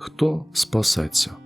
хто спасеться.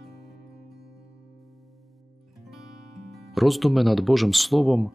Роздуми над Божим Словом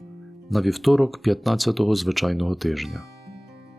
на вівторок 15-го звичайного тижня.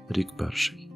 Рік перший.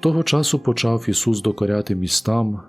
Того часу почав Ісус докоряти містам,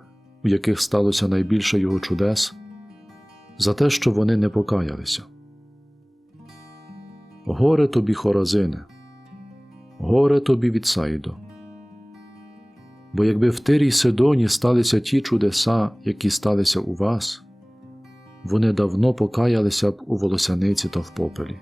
у яких сталося найбільше Його чудес, за те, що вони не покаялися. Горе тобі, Хоразине, горе тобі від Саїдо. Бо якби в Тирі Сидоні сталися ті чудеса, які сталися у вас, вони давно покаялися б у волосяниці та в попелі.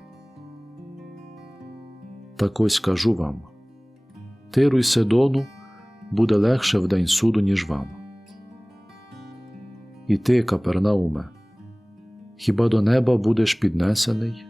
Так ось кажу вам Тиру й Сидону буде легше в день суду, ніж вам. І ти, Капернауме, хіба до неба будеш піднесений,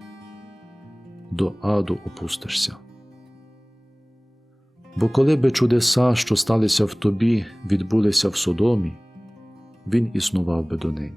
до аду опустишся. Бо коли би чудеса, що сталися в тобі, відбулися в Содомі, він існував би донині.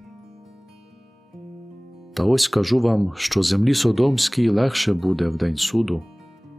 Та ось кажу вам, що землі Содомській легше буде в день суду,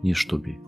ніж тобі.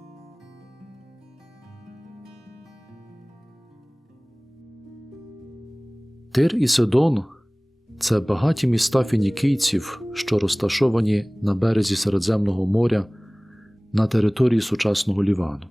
Тир і Сидон це багаті міста фінікійців, що розташовані на березі Середземного моря на території сучасного Лівану.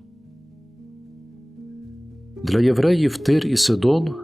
Для євреїв Тир і Сидон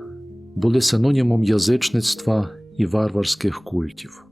були синонімом язичництва і варварських культів.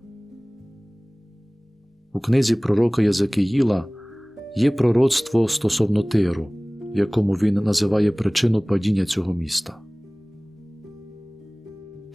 У книзі пророка Язекиїла є пророцтво стосовно Тиру, якому він називає причину падіння цього міста.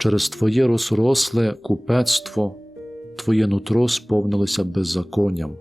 Через твоє розросле купецтво твоє нутро сповнилося беззаконням,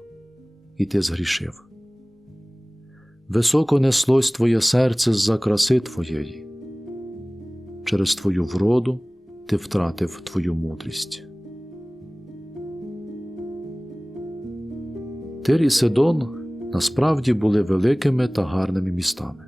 і ти згрішив. Високо неслось твоє серце з-за краси твоєї, через твою вроду ти втратив твою мудрість. Тир і Сидон насправді були великими та гарними містами.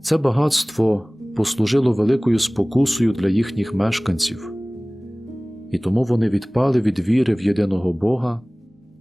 Це багатство послужило великою спокусою для їхніх мешканців, і тому вони відпали від віри в єдиного Бога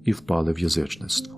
і впали в язичництво.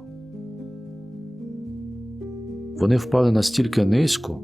Вони впали настільки низько,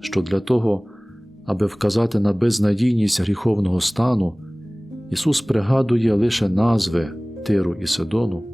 що для того, аби вказати на безнадійність гріховного стану, Ісус пригадує лише назви Тиру і Сидону,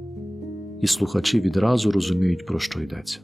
і слухачі відразу розуміють, про що йдеться.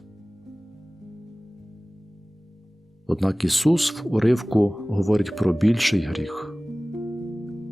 Однак Ісус в уривку говорить про більший гріх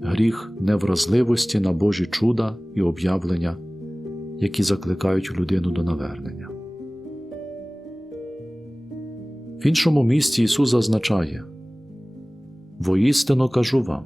гріх невразливості на Божі чуда і об'явлення, які закликають людину до навернення. В іншому місці Ісус зазначає Воістину кажу вам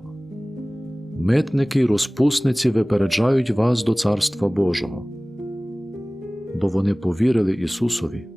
митники й розпусниці випереджають вас до Царства Божого, бо вони повірили Ісусові,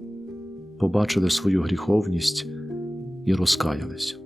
побачили свою гріховність і розкаялись.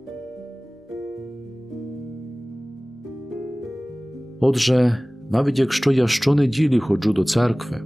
Отже, навіть якщо я щонеділі ходжу до церкви,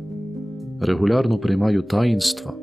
регулярно приймаю таїнства,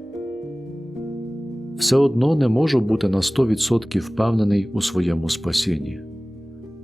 все одно не можу бути на 100% впевнений у своєму спасінні,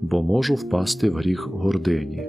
бо можу впасти в гріх гордині,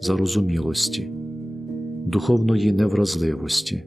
зарозумілості, духовної невразливості,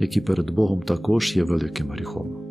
які перед Богом також є великим гріхом.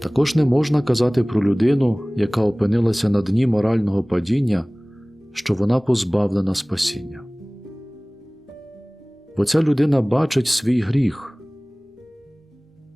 Також не можна казати про людину, яка опинилася на дні морального падіння, що вона позбавлена спасіння. Бо ця людина бачить свій гріх,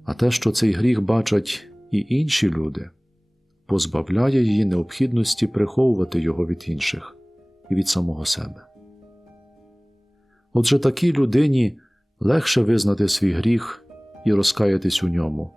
а те, що цей гріх бачать і інші люди, позбавляє її необхідності приховувати його від інших і від самого себе. Отже такій людині легше визнати свій гріх і розкаятись у ньому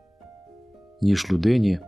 ніж людині,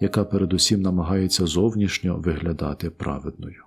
яка передусім намагається зовнішньо виглядати праведною.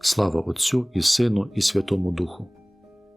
Слава Отцю і Сину, і Святому Духу,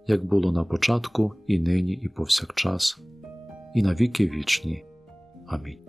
як було на початку, і нині, і повсякчас, і на віки вічні. Амінь.